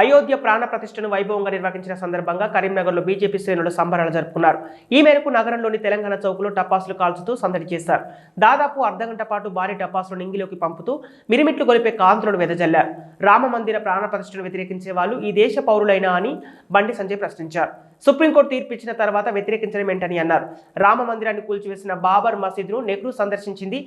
అయోధ్య ప్రాణ ప్రతిష్టను వైభవంగా నిర్వహించిన సందర్భంగా కరీంనగర్లో బీజేపీ శ్రేణులు సంబరాలు జరుపుకున్నారు. ఈ మేరకు నగరంలోని తెలంగాణ చౌకులో టపాసులు కాల్చుతూ సందడి చేశారు. దాదాపు అర్ధగంట పాటు భారీ టపాసులు నింగిలోకి పంపుతూ మిరిమిట్లు గొలిపే కాంతులను వెదజల్లారు. రామ మందిర ప్రాణ ప్రతిష్టను వ్యతిరేకించే వాళ్ళు ఈ దేశ పౌరులైనా అని బండి సంజయ్ ప్రశ్నించారు. సుప్రీంకోర్టు తీర్పు ఇచ్చిన తర్వాత వ్యతిరేకించడం ఏంటని అన్నారు. రామ మందిరాన్ని కూల్చివేసిన బాబర్ మసీదును నెహ్రూ సందర్శించింది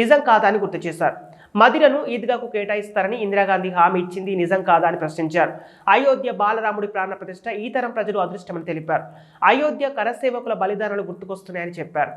నిజం కాదా అని గుర్తు చేశారు. మదిరను ఈద్గాకు కేటాయిస్తారని ఇందిరాగాంధీ హామీ ఇచ్చింది నిజం కాదా అని ప్రశ్నించారు. అయోధ్య బాలరాముడి ప్రాణ ప్రతిష్ట ఈ తరం ప్రజలు అదృష్టమని తెలిపారు. అయోధ్య కరసేవకుల బలిదానాలు గుర్తుకొస్తున్నాయని చెప్పారు.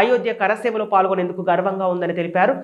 అయోధ్య కరసేవలో పాల్గొనేందుకు గర్వంగా ఉందని తెలిపారు.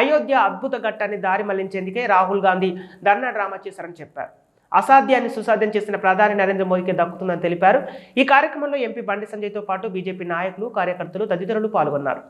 అయోధ్య అద్భుత ఘట్టాన్ని దారి మళ్ళించేందుకే రాహుల్ గాంధీ ధర్నా డ్రామా చేశారని చెప్పారు. అసాధ్యాన్ని సుసాధ్యం చేసిన ప్రధాని నరేంద్ర మోదీకి దక్కుతుందని తెలిపారు. ఈ కార్యక్రమంలో ఎంపీ బండి సంజయ్తో పాటు బీజేపీ నాయకులు కార్యకర్తలు తదితరులు పాల్గొన్నారు.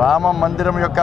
రామ మందిరం యొక్క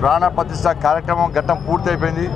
ప్రాణ ప్రతిష్ట కార్యక్రమం ఘట్టం పూర్తయిపోయింది.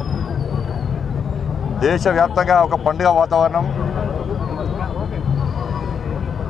దేశవ్యాప్తంగా ఒక పండుగ వాతావరణం.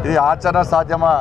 ఇది ఆచరణ సాధ్యమా?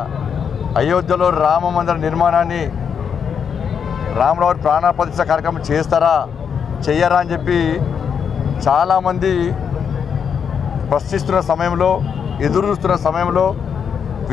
అయోధ్యలో రామ మందిర నిర్మాణాన్ని రామరావు ప్రాణ ప్రతిష్ట కార్యక్రమం చేస్తారా? చెయ్యరా అని చెప్పి చాలామంది ప్రశ్నిస్తున్న సమయంలో ఎదురు చూస్తున్న సమయంలో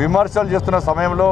విమర్శలు చేస్తున్న సమయంలో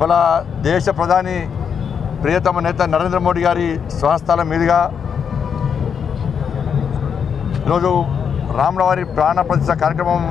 ఇవాళ దేశ ప్రధాని ప్రియతమ నేత నరేంద్ర మోడీ గారి స్వహస్తాల మీదుగా ఈరోజు రామనవారి ప్రాణ ప్రతిష్ట కార్యక్రమం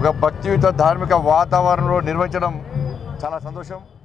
ఒక భక్తియుత ధార్మిక వాతావరణంలో నిర్వహించడం చాలా సంతోషం.